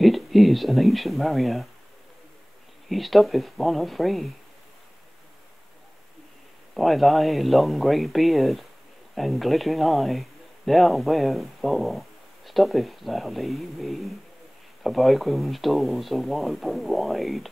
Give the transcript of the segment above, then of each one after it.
It is an ancient mariner. He stoppeth one of three. By thy long grey beard and glittering eye, now wherefore stoppeth thou me? The bridegroom's doors are open wide.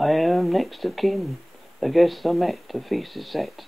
I am next of kin. The guests are met, the feast is set.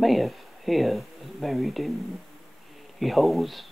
Mayeth hear the merry din. He holds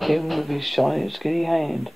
him with his shiny skinny hand.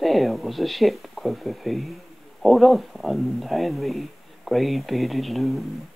There was a ship, quoth he. Hold off, unhand me, grey bearded loon.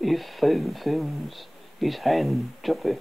If fumes his hand droppeth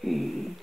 he,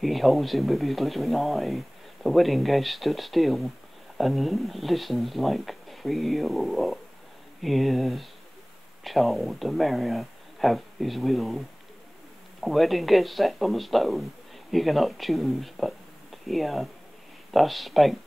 he holds him with his glittering eye. The wedding guest stood still and listens like three years child. The marrier have his will. The wedding guest sat on the stone. He cannot choose but hear. Thus spake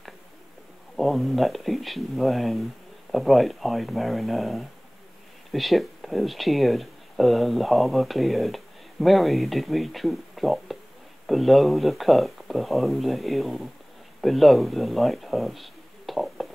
on that ancient land the bright-eyed mariner. The ship was cheered, the harbour cleared. Merry did we troop drop below the kirk, below the hill, below the lighthouse top.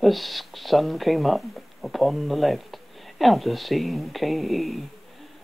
The sun came up upon the left, out of sea he,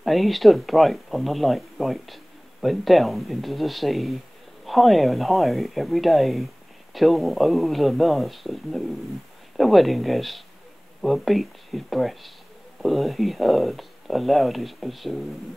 and he stood bright on the light right, went down into the sea, higher and higher every day, till over the mast at noon the wedding guests were beat his breast, for he heard the loudest bassoon.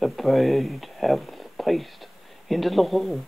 The bride hath paced into the hall,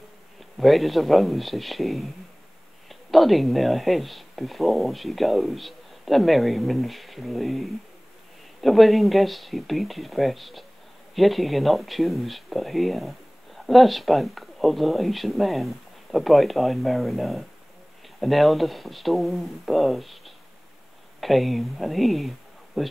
red as a rose is she, nodding their heads before she goes, the merry minstrelsy. The wedding guests he beat his breast, yet he cannot choose but hear. And thus spake of the ancient man, the bright-eyed mariner. And now the storm burst came, and he was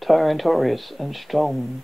tyrantorious and strong.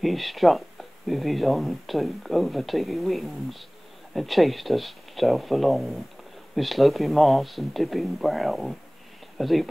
He struck with his own overtaking wings and chased us south along with sloping masts and dipping brow as he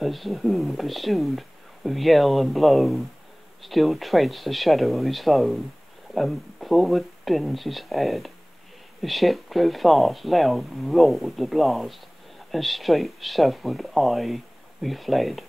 as who pursued with yell and blow still treads the shadow of his foe and forward bends his head. The ship drove fast, loud roared the blast, and straight southward I we fled.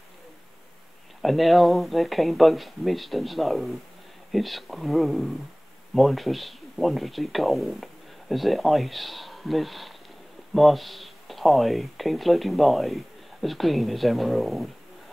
And now there came both mist and snow. It grew monstrous, wondrously cold as the ice mist mast high came floating by, as green as emerald.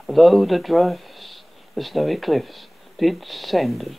Although the drifts, the snowy cliffs, did send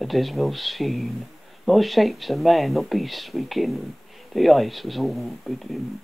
a dismal sheen, nor shapes of man nor beast we kin, the ice was all between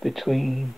between.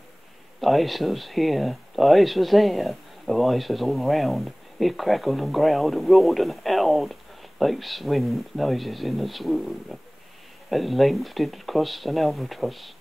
The ice was here, the ice was there, the ice was all around. It crackled and growled, and roared and howled like wind noises in a swoon. At length it crossed an albatross,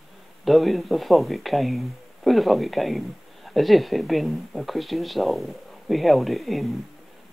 though in the fog it came, through the fog it came, as if it had been a Christian soul. We held it in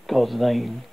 God's name.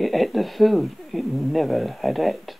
It ate the food it never had ate.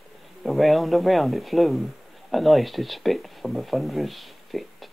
Around, around it flew, and ice did spit from a thunderous fit.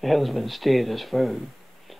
The helmsman steered us through.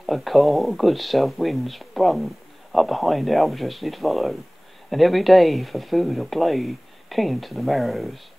A cold, good south wind sprung up behind the albatross did follow, and every day for food or play came to the Marrows.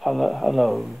Hello, hello.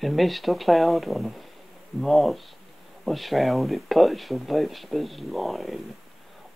In mist or cloud, on the or shroud, it perched for Vesper's line,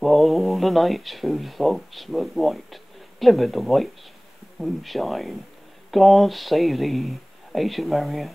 while all the nights through the fog smoke white glimmered the white moonshine. God save thee, ancient Maria,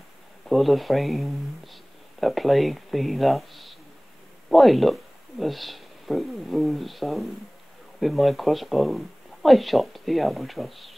for the flames that plague thee thus. Why look as through zone with my crossbow I shot the albatross.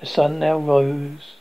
The sun now rose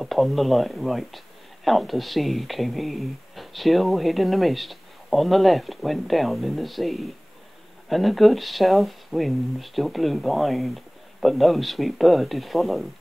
upon the light right. Out to sea came he, still hid in the mist. On the left went down in the sea. And the good south wind still blew behind, but no sweet bird did follow,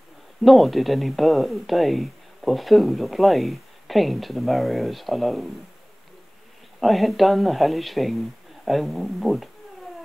nor did any bird day for food or play came to the Marrow's hello. I had done the hellish thing, and would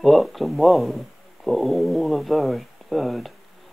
work and woe for all the bird.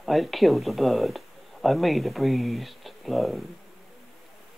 I had killed the bird. I made the breeze to blow.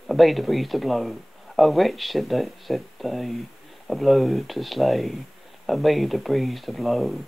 I made the breeze to blow. A wretch, said they, said they, a blow to slay. I made the breeze to blow,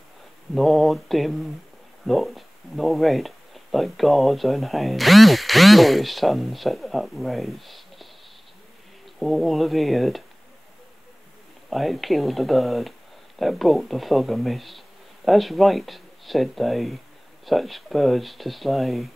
nor dim, not nor red, like God's own hand. the glorious sun set up. All averred I had killed the bird that brought the fog and mist. That's right, said they, such birds to slay.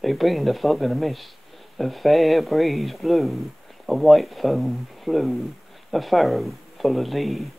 They bring the fog and the mist. A fair breeze blew, a white foam flew, a furrow full of lee.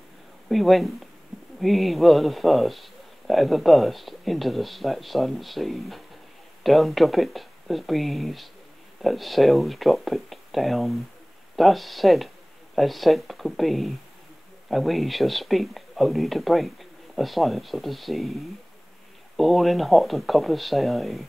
We went, we were the first that ever burst into the, that silent sea. Down drop it, the breeze, that sails drop it down. Thus said, as said could be, and we shall speak only to break the silence of the sea. All in hot and copper say,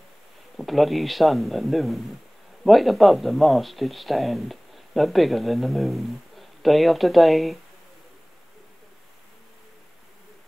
bloody sun at noon, right above the mast did stand, no bigger than the moon. Day after day,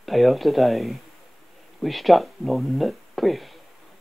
day after day, we struck nor brief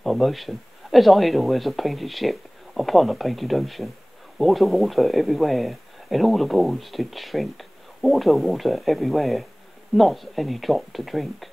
nor motion, as idle as a painted ship upon a painted ocean. Water, water everywhere, and all the boards did shrink. Water, water everywhere, not any drop to drink.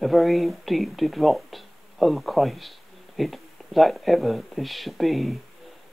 The very deep did rot. O Christ, it that ever this should be.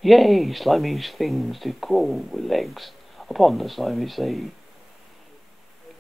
Yea, slimy things did crawl with legs upon the slimy sea.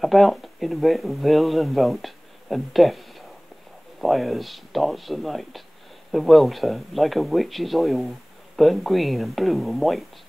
About in vill and vault, and death fires dance the night. The welter, like a witch's oil, burnt green and blue and white.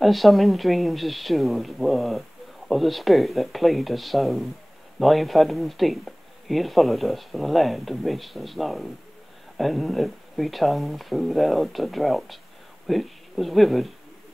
And some in dreams assured were of the spirit that played us so. Nine fathoms deep he had followed us from the land of mist and snow, and every tongue through the drought, which was withered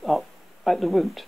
up at the root.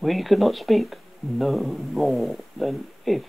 We could not speak no more than if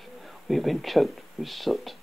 we had been choked with soot.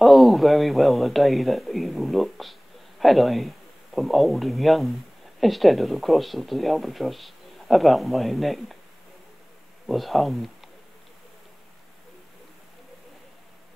Oh, very well, a day that evil looks had I from old and young, instead of the cross of the albatross about my neck was hung.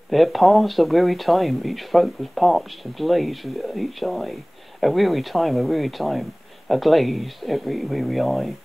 There passed a weary time, each throat was parched and glazed with each eye. A weary time, a weary time, a glazed every weary eye.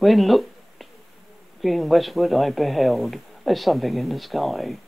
When looking westward I beheld a something in the sky.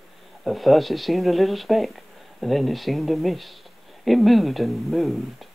At first it seemed a little speck, and then it seemed a mist. It moved and moved,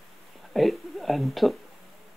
it, and took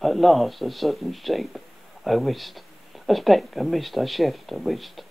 at last a certain shape. I wist. A speck, a mist, I shift, a wist.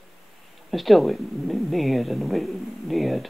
Still it neared and neared.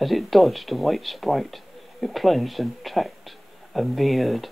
As it dodged a white sprite, it plunged and tacked and veered,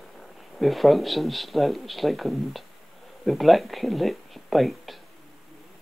with throats and slackened, with black lips baked.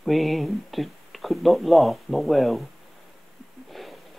We did, could not laugh nor wail.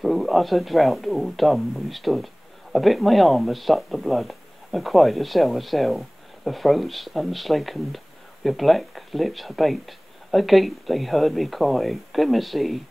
Through utter drought, all dumb we stood. I bit my arm and sucked the blood, and cried, A cell, a cell. The throats unslackened, with black lips baked, Agape they heard me cry, Gramercy.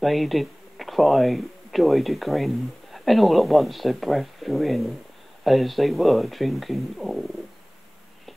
They did cry, joy did grin, and all at once their breath drew in, as they were drinking all.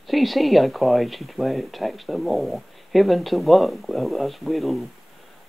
See, see, I cried, she attacks no more. Heaven to work us will.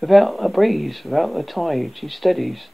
Without a breeze, without a tide, she steadies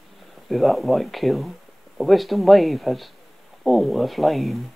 with upright keel. A western wave has all aflame.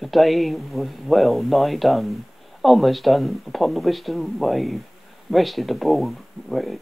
The day was well nigh done. Almost done upon the western wave rested the broad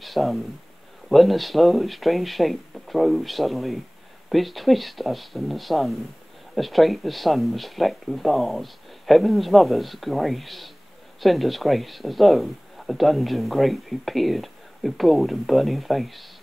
sun, when a slow, strange shape drove suddenly, betwixt us and the sun. as straight the sun was flecked with bars, heaven's mother's grace, send us grace, as though a dungeon grate he peered with broad and burning face.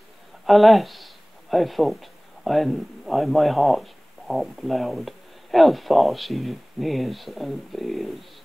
Alas, I thought, I, I my heart harp loud, how fast she nears and veers.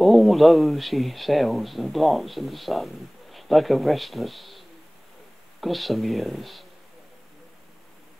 Although she sails and glances in the sun like a restless gossameres,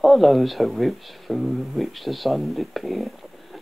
are those her ribs through which the sun did peer,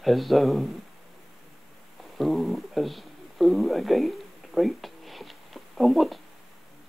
as though through as through a gate great? And what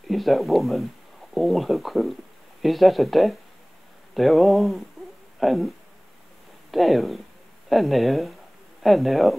is that woman? All her crew? Is that a death? There are and there and there and there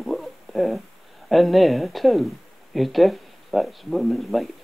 there and there, too, is death that's woman's mate.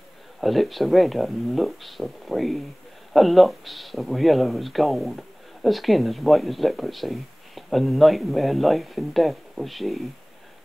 Her lips are red, her looks are free, her locks are yellow as gold, her skin as white as leprosy. A nightmare life in death was she,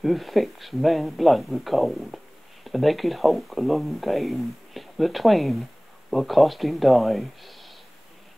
who fixed man's blood with cold. The naked Hulk along came, the twain were casting dice.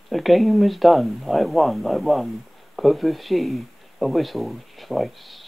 The game is done. I won, I won. Quoth she, a whistle twice.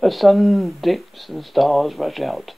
The sun dips and stars rush out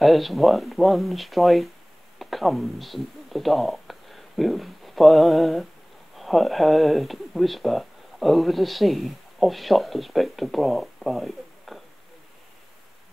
as one stride comes the dark with fire heard whisper over the sea. Off shot the spectre bike.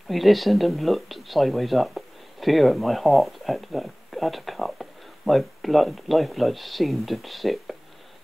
We listened and looked sideways up. Fear at my heart at, the, at a cup. My blood, lifeblood seemed to sip.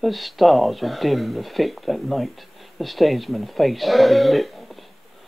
The stars were dim, the thick that night. The steersman face by lit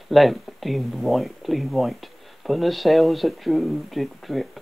lamp gleamed white, gleamed white. From the sails that drew did drip,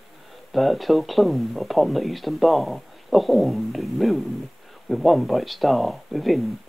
that till clomb upon the eastern bar the horned moon with one bright star within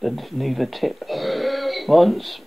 the neither tip. Once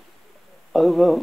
over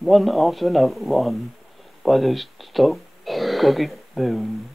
one after another one by the dog gogged moon.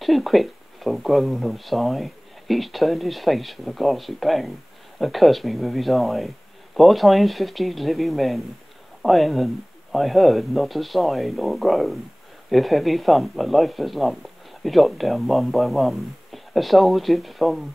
Too quick for groan or sigh, each turned his face with a ghastly pang, and cursed me with his eye. Four times fifty living men, I and I heard not a sigh nor a groan. With heavy thump, a lifeless lump, they dropped down one by one. As souls did from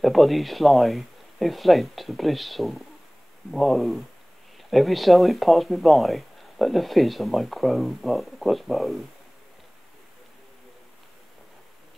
their bodies fly, they fled to bliss or woe. Every cell it passed me by, like the fizz of my crow, crossbow.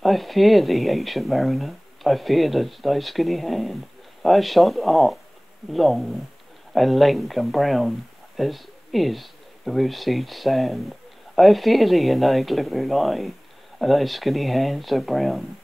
I fear thee, ancient mariner. I fear thy skinny hand. Thy shot art long and lank and brown as is the river-seed sand. I fear thee in thy glittering eye and thy skinny hands so brown.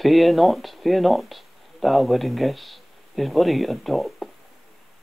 Fear not, fear not, thou wedding guest. His body adopt,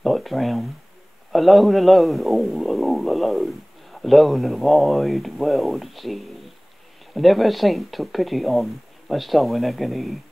not drown. Alone, alone, all, all alone, alone in the wide world sea. And never a saint took pity on my soul in agony.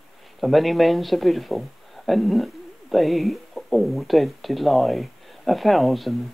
The many men so beautiful, and they all dead did lie. A thousand,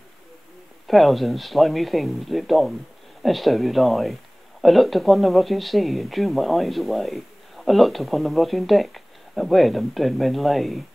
thousand slimy things lived on, and so did I. I looked upon the rotting sea, and drew my eyes away. I looked upon the rotting deck, and where the dead men lay.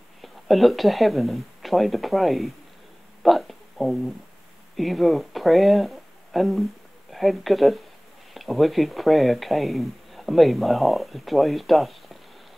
I looked to heaven and tried to pray, but on either prayer and had got a wicked prayer came and made my heart as dry as dust.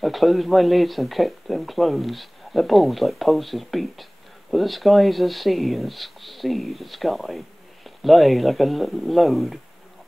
I closed my lids and kept them closed. The balls like pulses beat. For the sky is a sea, and sea the sky. Lay like a load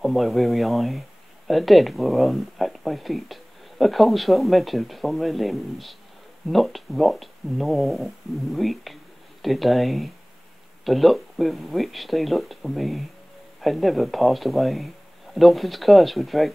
on my weary eye, and the dead were on at my feet. A cold sweat melted from my limbs. Not rot nor reek did they. The look with which they looked on me had never passed away. An orphan's curse would drag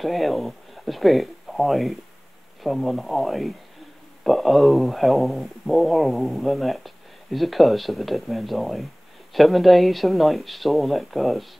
to hell a spirit high from on high. But oh, how more horrible than that is the curse of a dead man's eye. Seven days, seven nights saw that curse,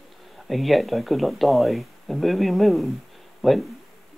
and yet I could not die. The moving moon went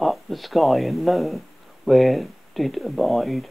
up the sky and no where did abide.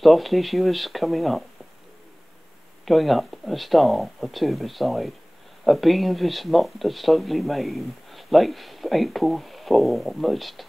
Softly she was coming up, going up, a star or two beside. A beam this mocked the slowly main, like April foremost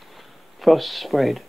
frost spread.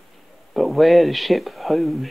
But where the ship whose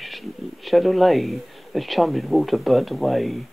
shadow lay, as troubled water burnt away,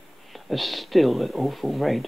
as still and awful red.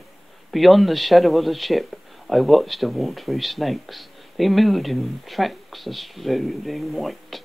Beyond the shadow of the ship, I watched the watery snakes. They moved in tracks as in white,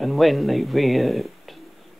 and when they reared,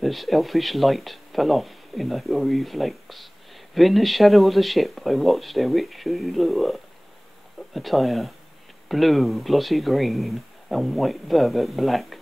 the elfish light fell off in the hoary flakes. Within the shadow of the ship I watched their rich lure attire, blue, glossy green, and white velvet black.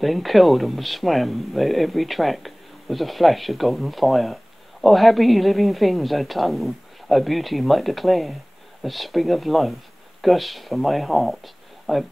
Then curled and swam their every track was a flash of golden fire. Oh, happy living things, a tongue of beauty might declare. A spring of life gushed from my heart. I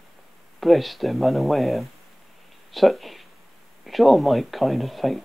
blessed them unaware. Such sure my kind of fate,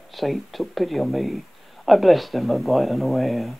took pity on me. I blessed them by unaware.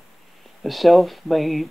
A self-made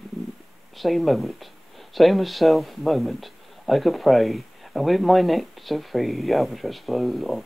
same moment, same self moment, I could pray, and with my neck so free, the albatross flew off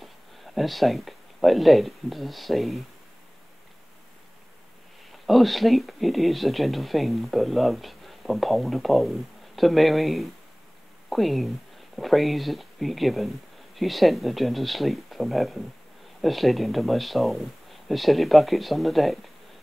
and sank like lead into the sea. Oh, sleep, it is a gentle thing, beloved from pole to pole. To Mary, Queen, the praise it be given. She sent the gentle sleep from heaven that slid into my soul. The silly buckets on the deck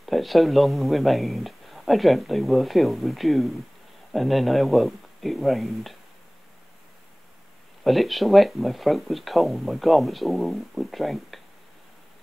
that so long remained. I dreamt they were filled with dew, and then I awoke. It rained. My lips were wet, my throat was cold, my garments all were drank.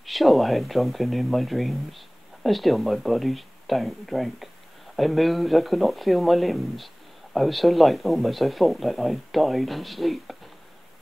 Sure, I had drunken in my dreams, and still my body drank. I moved, I could not feel my limbs. I was so light, almost I thought that I died in sleep.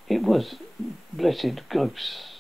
It was blessed ghosts.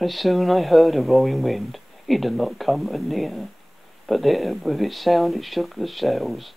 As soon I heard a roaring wind. It did not come near, but there, with its sound it shook the sails.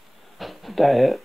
There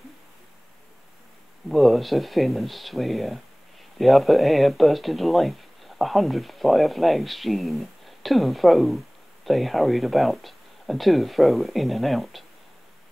were so thin and swear. The upper air burst into life. A hundred fire flags sheen. To and fro they hurried about, and to and fro in and out.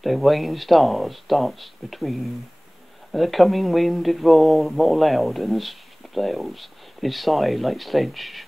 Their wan stars danced between. And the coming wind did roar more loud, and the sails did sigh like sledge.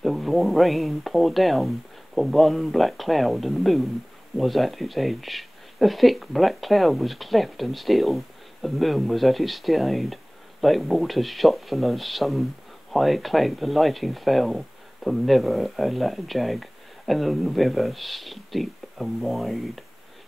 The rain poured down from one black cloud, and the moon was at its edge. The thick black cloud was cleft and still. The moon was at its side. Like waters shot from some high crag, the lighting fell from never a jag, and the river steep and wide.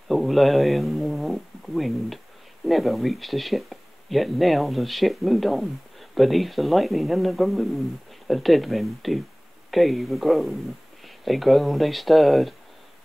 The lying wind never reached the ship, yet now the ship moved on. Beneath the lightning and the moon, the dead men did gave a groan. They groaned, they stirred,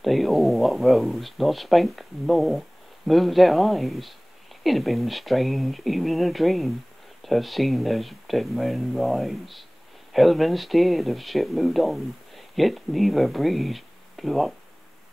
they all uprose, nor spank nor moved their eyes. It had been strange, even in a dream, to have seen those dead men rise. Helmsmen steered, the ship moved on, yet neither breeze blew up,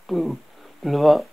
blew, blew up,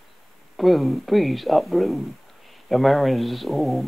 blew, breeze up blew. The mariners all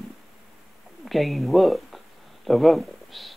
gained work, the ropes,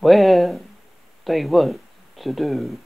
where they weren't to do.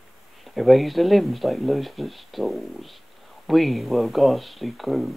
They raised their limbs like loathsome stools. We were a ghastly crew.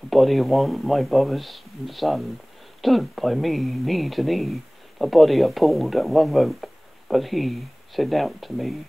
The body of one my brother's son stood by me, knee to knee. The body I pulled at one rope, but he said out to me,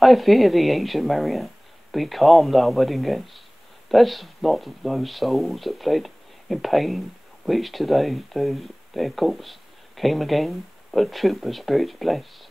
I fear thee, ancient Mariner. Be calm, thou wedding guest. That's not those souls that fled in pain, which today those their corpse came again, but a troop of spirits blessed.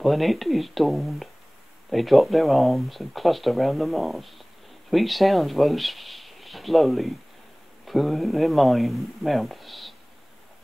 When it is dawned, they drop their arms and cluster round the mast. Sweet sounds rose slowly through their mind, mouths,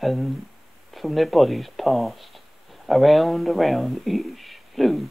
and from their bodies passed. Around, around, each flew,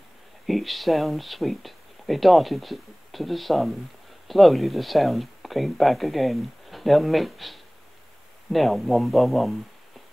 each sound sweet. They darted to, the sun. Slowly the sounds came back again, now mixed, now one by one.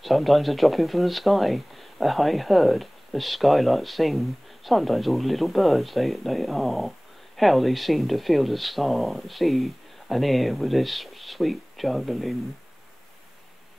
Sometimes a dropping from the sky. I heard the skylarks sing. Sometimes all the little birds they, they are. How they seem to feel the star, sea, and air with their sweet juggling.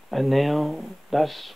And now that's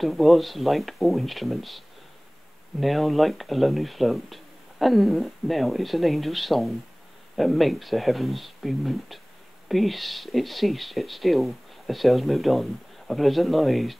that was like all instruments. Now like a lonely float. And now it's an angel's song that makes the heavens be mute. Peace it ceased, yet still the sails moved on. A pleasant noise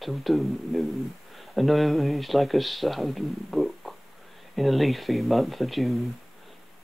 till doom noon. A noise like a southern brook in a leafy month of June,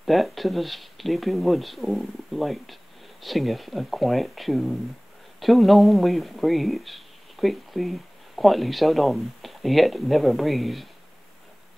that to the sleeping woods all light singeth a quiet tune. Till noon we breathed quickly, quietly sailed on, and yet never a breeze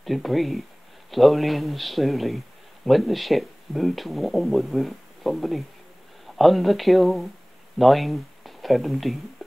did breathe. Slowly and slowly went the ship, moved to onward with from beneath. Under nine fathom deep,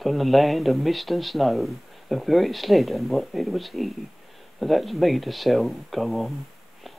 from the land of mist and snow, the spirit slid, and what it was he that made the sail go on.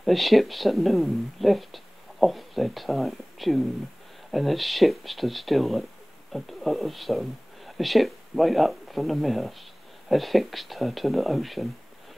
The ships at noon left off their time, tune, and the ship stood still at, at, at, so. The ship right up from the mast had fixed her to the ocean,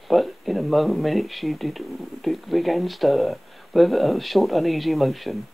but in a moment she did, did began stir with a short uneasy motion.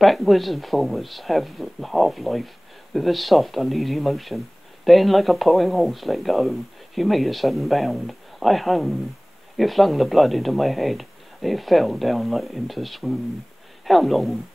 Backwards and forwards have half life with a soft uneasy motion. Then, like a pouring horse let go, she made a sudden bound. I hung. It flung the blood into my head, it fell down like into a swoon. How long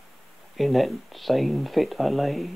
in that same fit I lay,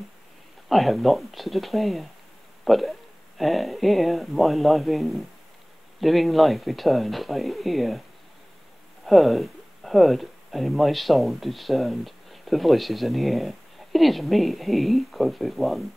I have not to declare. But uh, ere my living, living life returned, I hear, heard, heard, and in my soul discerned the voices in the air. It is me, he, quoth one,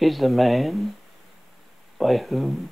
is the man by whom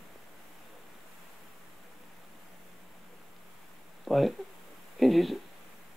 By it is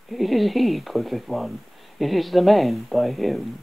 it is he, quoth one. It is the man by him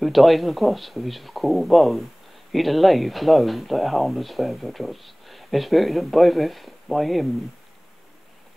who died on the cross with his cruel bow. He lay low like a harmless spirit breathed by him.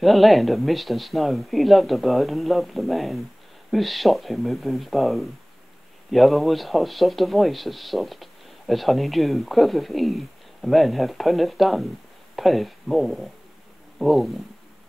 In a land of mist and snow, he loved the bird and loved the man who shot him with his bow. The other was soft of voice, as soft as honey dew. Quoth he, a man hath penneth done, penneth more will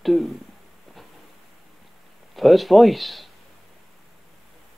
do. First voice.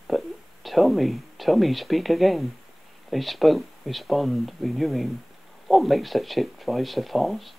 But tell me, tell me, speak again. They spoke, respond, renewing. What makes that ship drive so fast?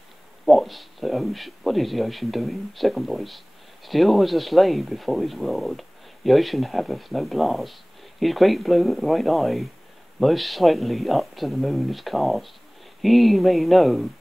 What's the ocean? What is the ocean doing? Second voice. Still as a slave before his world. The ocean haveth no blast. His great blue right eye, most silently up to the moon is cast. He may know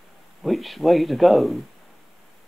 which way to go,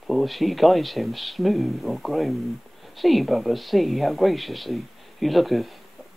for she guides him smooth or grim. See, brother, see how graciously she looketh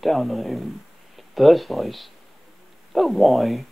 down on him. First voice. But why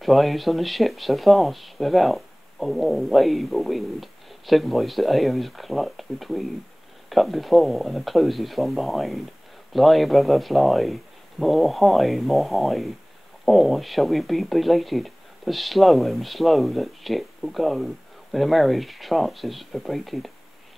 drives on the ship so fast without a wave or wind? Second voice. The air is cut between cut before and closes from behind. Fly, brother, fly, more high, more high. Or shall we be belated? For slow and slow that ship will go when the marriage trance is abated.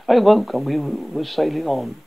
I woke and we were sailing on,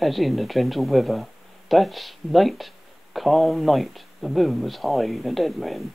as in a gentle river. That night, calm night, the moon was high, the dead men,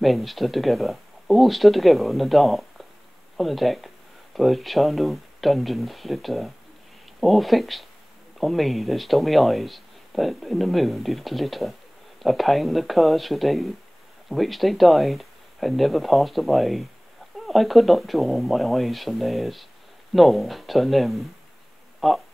men stood together. All stood together on the dark, on the deck, for a chandel dungeon flitter. All fixed on me their stormy eyes, that in the moon did glitter. The pang, the curse with they, which they died, had never passed away. I could not draw my eyes from theirs, nor turn them up,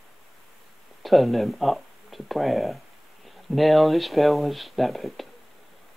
turn them up to prayer. Now this spell has snapped.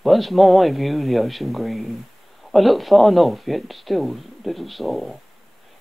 Once more I view the ocean green. I look far north, yet still little saw.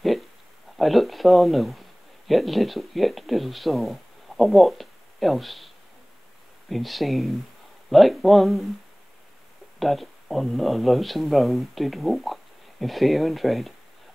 Yet I looked far north, yet little, yet little saw. Of what else been seen, like one that on a lonesome road did walk in fear and dread.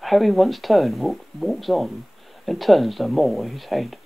Having once turned, walk, walks on, and turns no more his head,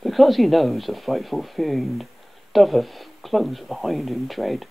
because he knows a frightful fiend doth close behind him tread.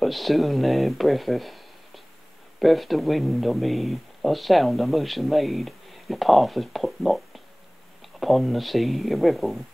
But soon there breatheth, breath the wind on me, a sound, a motion made, his path is put not upon the sea, a ripple,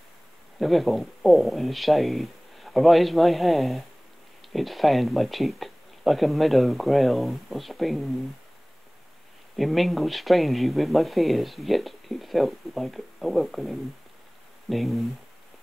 a ripple, or in the shade. Arise my hair, it fanned my cheek like a meadow grail or spring. It mingled strangely with my fears, yet it felt like a welcoming.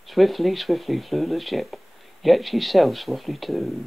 Swiftly, swiftly flew the ship, yet she sailed swiftly too.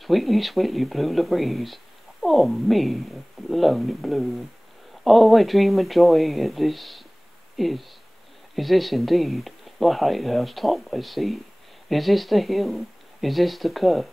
Sweetly, sweetly blew the breeze. Oh, me alone it blew. Oh, I dream of joy this is. Is this indeed the lighthouse top I see? Is this the hill? Is this the kirk?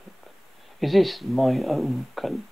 Is this my own country?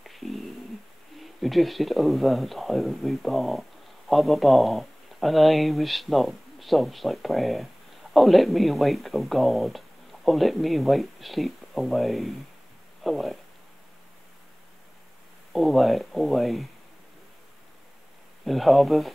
Drifted over the harbour bar, harbour bar, and I with snob, sobs like prayer. Oh, let me wake, oh God! Oh, let me wake, sleep away, away, away, away. The harbour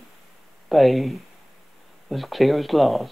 bay was clear as glass.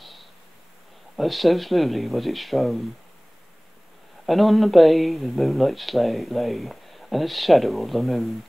Oh, so smoothly was it strown. And on the bay the moonlight lay, and the shadow of the moon.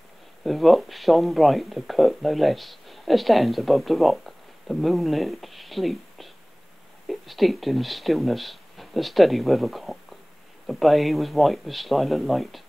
The rock shone bright, the kirk no less. There stands above the rock the moonlit sleeped, it steeped in stillness, the steady weathercock. The bay was white with silent light,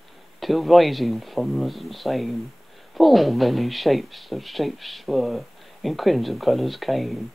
till rising from the same Full many shapes of shapes were, in crimson colours came.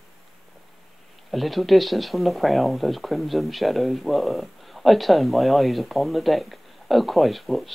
A little distance from the prow, those crimson shadows were. I turned my eyes upon the deck. Oh Christ, what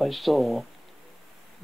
I saw!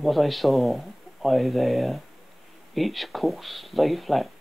What I saw I there! Each corse lay flat,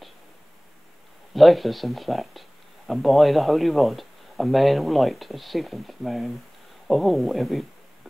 lifeless and flat, and by the holy rod, a man all light, a seventh man, of all every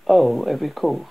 oh every corse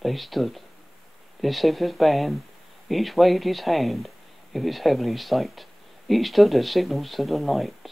they stood. This seventh band, each waved his hand with his heavenly sight. Each stood as signals to the night,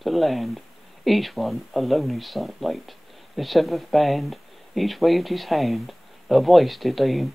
to land. Each one a lonely sight, light. The seventh band, each waved his hand. No voice did they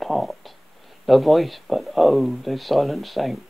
part. No voice, but oh, their silence sank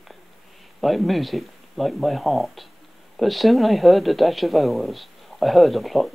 like music, like my heart. But soon I heard the dash of oars I heard the plot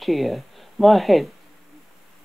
cheer. My head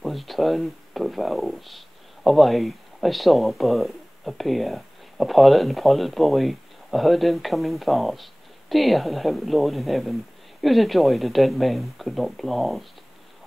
was turned purples. Away, I saw a bird appear. A pilot and a pilot's boy. I heard them coming fast. Dear Lord in heaven, it was a joy the dead men could not blast.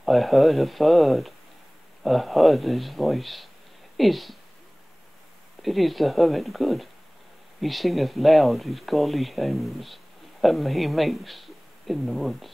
I heard a third. I heard his voice. Is it is the hermit good? He singeth loud his godly hymns, and he makes in the woods.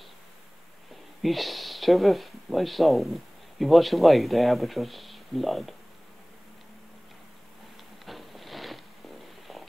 He serveth my soul. He wash away the albatross blood.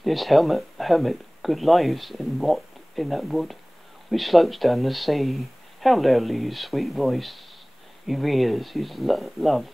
This helmet, hermit good lives in what in that wood which slopes down the sea. How loudly his sweet voice he rears his lo- love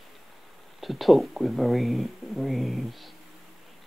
to talk with marines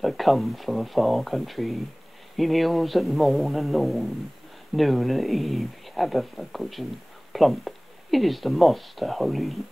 that come from a far country. He kneels at morn and noon, noon and eve. He hath a cushion plump. It is the moss that wholly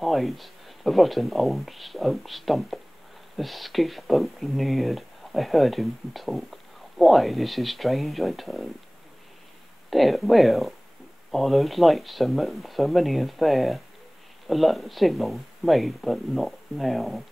hides the rotten old oak stump. The skiff boat neared. I heard him talk. Why, this is strange, I turned. There, where are those lights, so, so many and fair? A signal made, but not now.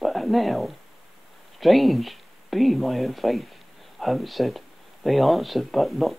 But now, strange be my own faith, Hermit said. They answered, but not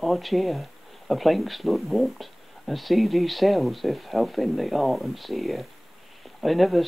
our cheer. A planks look warped, and see these sails, if how thin they are and sere. I never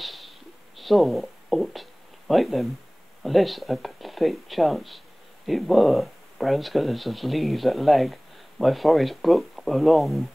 saw aught like them, unless a fit chance it were brown skeletons of leaves that lag my forest brook along.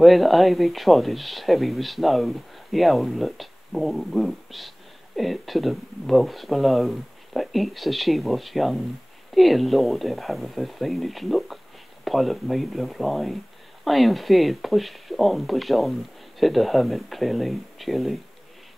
Where the ivy trod is heavy with snow, the owlet whoops it to the wolves below, that eats the she-wolf's young. Dear Lord, haveth a fiendish look, the pilot made reply. I am feared, push on, push on, said the hermit clearly, cheerily.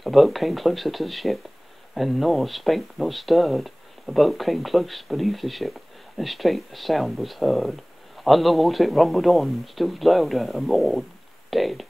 A boat came closer to the ship, and nor spake nor stirred. A boat came close beneath the ship, and straight a sound was heard. Under water it rumbled on, still louder and more dead.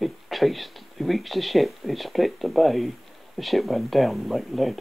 It traced, it reached the ship, it split the bay, the ship went down like lead.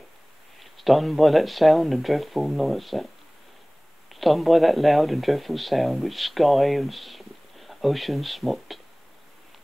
Stunned by that sound and dreadful noise, stunned by that loud and dreadful sound which sky and ocean smote,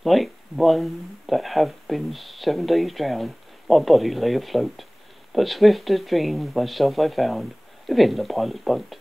like one that have been seven days drowned, my body lay afloat. But swift as dreams myself I found within the pilot's boat.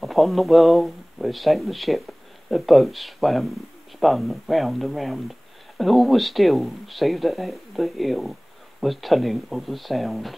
Upon the well where sank the ship, the boat swam, spun round and round, and all was still, save that the hill was telling of the sound.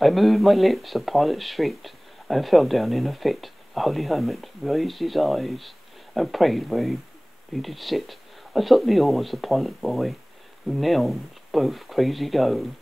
I moved my lips, the pilot shrieked, and fell down in a fit. The holy hermit raised his eyes and prayed where he, he did sit. I took the oars, the pilot boy, who now both crazy go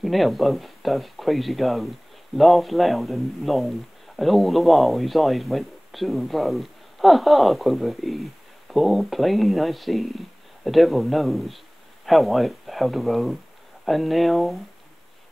who now both doth crazy go, laughed loud and long, and all the while his eyes went to and fro. Ha ha, quoth he, for plain I see, the devil knows how I how to row, and now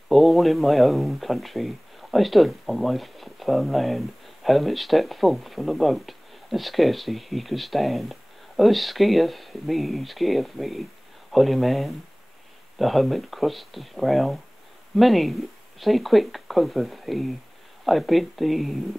all in my own country. I stood on my firm land. Hermit stepped forth from the boat, and scarcely he could stand. Oh, scareth me, scareth me, holy man. The hermit crossed his brow, Many say quick, quoth he, I bid thee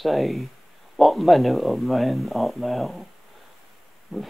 say, what manner of man art thou?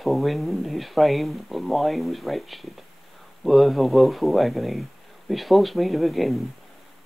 For when his frame of mind was wretched, worth of woeful agony, which forced me to begin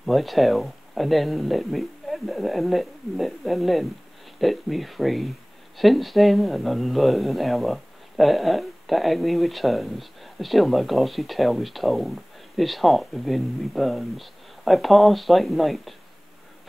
my tale, and then let me and let, let and then let me free. Since then, and an unlearned hour, that, uh, that agony returns, and still my ghastly tale is told. This heart within me burns. I pass like night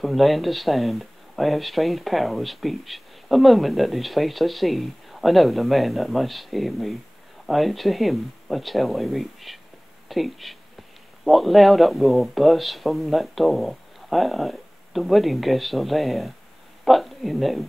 from they understand. I have strange power of speech. A moment that his face I see, I know the man that must hear me. I to him I tell, I reach, teach. What loud uproar bursts from that door? I, I the wedding guests are there, but in that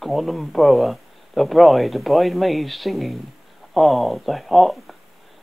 golden bower, the bride, the bridemaid singing. Ah, the hark,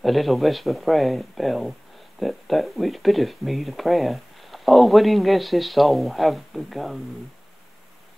a little vesper prayer bell that, that which biddeth me to prayer. Oh, wedding guests this soul have begun,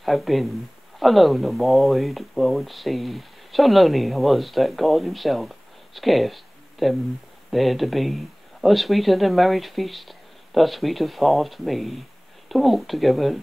have been alone the wide world sea. So lonely was that God himself scarce them there to be. Oh, sweeter than marriage feast, thus sweeter far to me, to walk together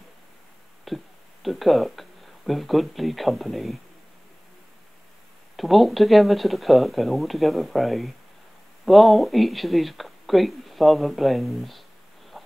to the kirk with goodly company. To walk together to the kirk and all together pray, while each of these great father blends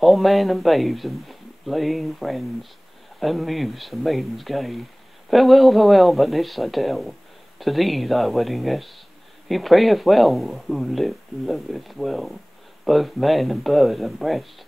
old men and babes and flaying friends, and youths and maidens gay. Farewell, farewell, but this I tell to thee, thy wedding guest. He prayeth well who li- liveth well, both man and bird and breast,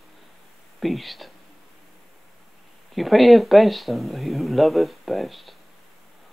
beast. He prayeth best and who loveth best.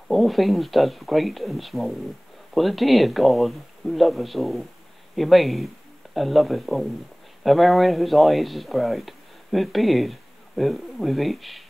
All things does great and small. For the dear God who loveth all, He made and loveth all. The mariner whose eyes is bright, whose beard with, with each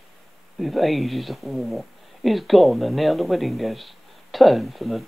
with age is hoar, is gone, and now the wedding guests turn from the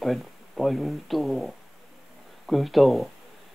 bridegroom's door. Groom's door.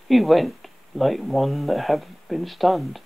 He went like one that hath been stunned.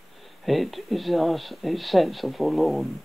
It is our his sense of forlorn.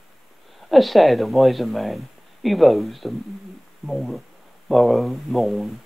A sad and wiser man, he rose the morrow morn.